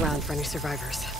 around for any survivors.